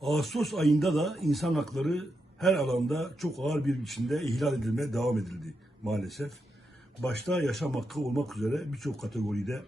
Ağustos ayında da insan hakları her alanda çok ağır bir biçimde ihlal edilmeye devam edildi maalesef. Başta yaşam hakkı olmak üzere birçok kategoride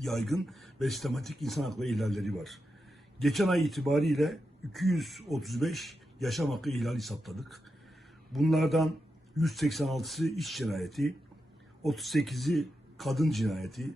yaygın ve sistematik insan hakları ihlalleri var. Geçen ay itibariyle 235 yaşam hakkı ihlali saptadık. Bunlardan 186'sı iş cinayeti, 38'i kadın cinayeti,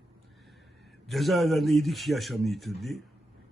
cezaevlerinde 7 kişi yaşamını yitirdi.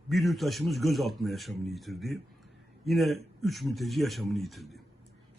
Bir yurttaşımız gözaltına yaşamını yitirdi. Yine 3 mülteci yaşamını yitirdi.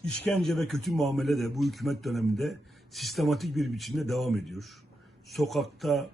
İşkence ve kötü muamele de bu hükümet döneminde sistematik bir biçimde devam ediyor. Sokakta,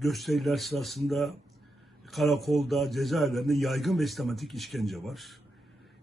gösteriler sırasında, karakolda, cezaevlerinde yaygın ve sistematik işkence var.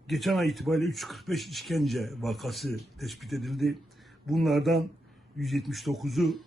Geçen ay itibariyle 345 işkence vakası tespit edildi. Bunlardan 179'u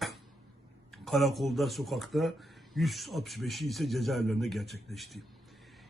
karakolda, sokakta, 165'i ise cezaevlerinde gerçekleşti.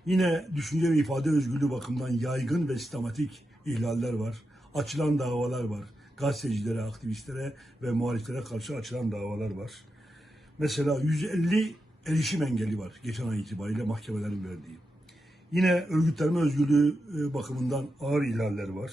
Yine düşünce ve ifade özgürlüğü bakımından yaygın ve sistematik ihlaller var. Açılan davalar var. Gazetecilere, aktivistlere ve muhaliflere karşı açılan davalar var. Mesela 150 erişim engeli var geçen ay itibariyle mahkemelerin verdiği. Yine örgütlenme özgürlüğü e, bakımından ağır ihlaller var.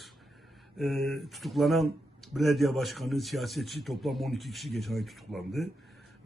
E, tutuklanan belediye başkanı, siyasetçi toplam 12 kişi geçen ay tutuklandı.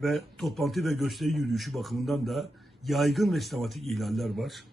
Ve toplantı ve gösteri yürüyüşü bakımından da yaygın ve sistematik ihlaller var.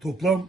Toplam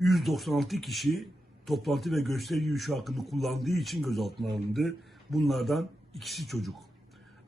196 kişi toplantı ve gösteri yürüyüşü hakkını kullandığı için gözaltına alındı. Bunlardan ikisi çocuk.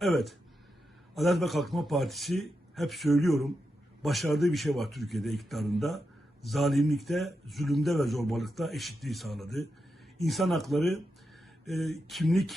Evet, Adalet ve Kalkınma Partisi hep söylüyorum başardığı bir şey var Türkiye'de iktidarında. Zalimlikte, zulümde ve zorbalıkta eşitliği sağladı. İnsan hakları e, kimlik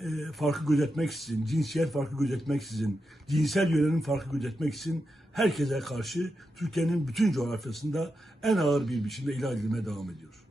e, farkı gözetmeksizin, cinsiyet farkı gözetmeksizin, cinsel yönelim farkı gözetmeksizin herkese karşı Türkiye'nin bütün coğrafyasında en ağır bir biçimde ihlal edilmeye devam ediyor.